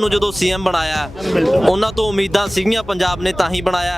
ਨੂੰ ਜਦੋਂ ਸੀਐਮ ਬਣਾਇਆ ਉਹਨਾਂ ਤੋਂ ਉਮੀਦਾਂ ਸੀਗੀਆਂ ਪੰਜਾਬ ਨੇ ਤਾਂ ਹੀ ਬਣਾਇਆ।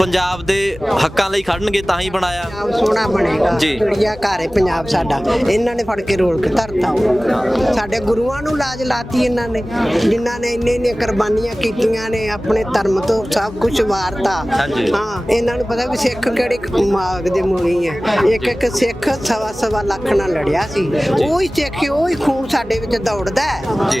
ਪੰਜਾਬ ਦੇ ਹੱਕਾਂ ਲਈ ਖੜਨਗੇ ਤਾਂ ਹੀ ਬਣਾਇਆ। ਸੋਹਣਾ ਬਣੇਗਾ। ਜੀ। ਚਿੜੀਆ ਘਰ ਹੈ ਪੰਜਾਬ ਸਾਡਾ। ਇਹਨਾਂ ਨੇ ਫੜ ਕੇ ਰੋਲ ਕੇ ਧਰਤਾ ਸਾਡੇ ਗੁਰੂਆਂ ਨੂੰ ਲਾਜ ਲਾਤੀ ਇਹਨਾਂ ਨੇ ਜਿਨ੍ਹਾਂ ਨੇ ਇੰਨੇ ਇੰਨੇ ਕੁਰਬਾਨੀਆਂ ਕੀਤੀਆਂ ਨੇ ਆਪਣੇ ਧਰਮ ਤੋਂ ਸਭ ਕੁਝ ਵਾਰਤਾ। ਹਾਂਜੀ। ਹਾਂ ਇਹਨਾਂ ਨੂੰ ਪਤਾ ਵੀ ਸਿੱਖ ਕਿਹੜੇ ਮਾਗ ਦੇ ਮੂਲੀ ਆ ਇੱਕ ਇੱਕ ਸਿੱਖ ਸਵਾ ਸਵਾ ਲੱਖ ਨਾਲ ਲੜਿਆ ਸੀ। ਉਹੀ ਸਿੱਖ ਉਹੀ ਖੂਨ ਸਾਡੇ ਵਿੱਚ ਦੌੜਦਾ ਹੈ। ਜੀ।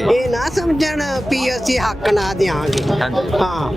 ਇਹ ਨਾ ਸਮਝਣ ਵੀ ਅਸੀਂ ਹੱਕ ਨਾ ਦਿਆਂਗੇ। ਹਾਂਜੀ। ਹਾਂ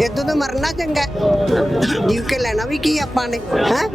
ਇਦੋਂ ਤਾਂ ਮਰਨਾ ਚੰਗਾ ਹੈ। ਜੀਵ ਕੇ ਲੈਣਾ ਵੀ ਕੀ ਆਪਾਂ ਨੇ ਹੈ?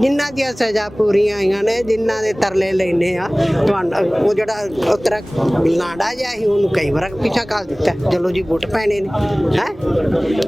ਜਿਨ੍ਹਾਂ ਦੀਆਂ ਸਜ਼ਾ ਪੂਰੀਆਂ ਆਈਆਂ ਨੇ ਜਿਨ੍ਹਾਂ ਦੇ ਤਰਲੇ ਲੈਨੇ ਆ ਤੁਹਾਨੂੰ ਉਹ ਜਿਹੜਾ ਉਤਰਾ ਲਾਂਡਾ ਜਿਹਾ ਸੀ ਉਹਨੂੰ ਕਈ ਵਾਰ ਪਿੱਛਾ ਕਰ ਦਿੱਤਾ। ਚਲੋ ਜੀ ਵੋਟ ਪੈਣੇ ਨੇ ਹੈ?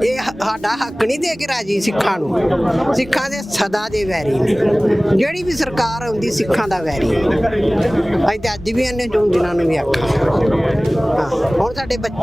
ਇਹ ਹ- ਸਾਡਾ ਹੱਕ ਨਹੀਂ ਦੇ ਕੇ ਰਾਜੀ ਸਿੱਖਾਂ ਨੂੰ। ਸਿੱਖਾਂ ਦੇ ਸਦਾ ਦੇ ਵੈਰੀ ਨੇ। ਜਿਹੜੀ ਵੀ ਸਰਕਾਰ ਆਉਂਦੀ ਸਿੱਖਾਂ ਦਾ ਵੈਰੀ। ਹੈ। ਅਸੀਂ ਤੇ ਅੱਜ ਵੀ ਇਹਨੇ ਜੋ ਦਿਨਾਂ ਨੂੰ ਵੀ ਆਖਾਂ ਹੁਣ ਸਾਡੇ ਬੱਚੇ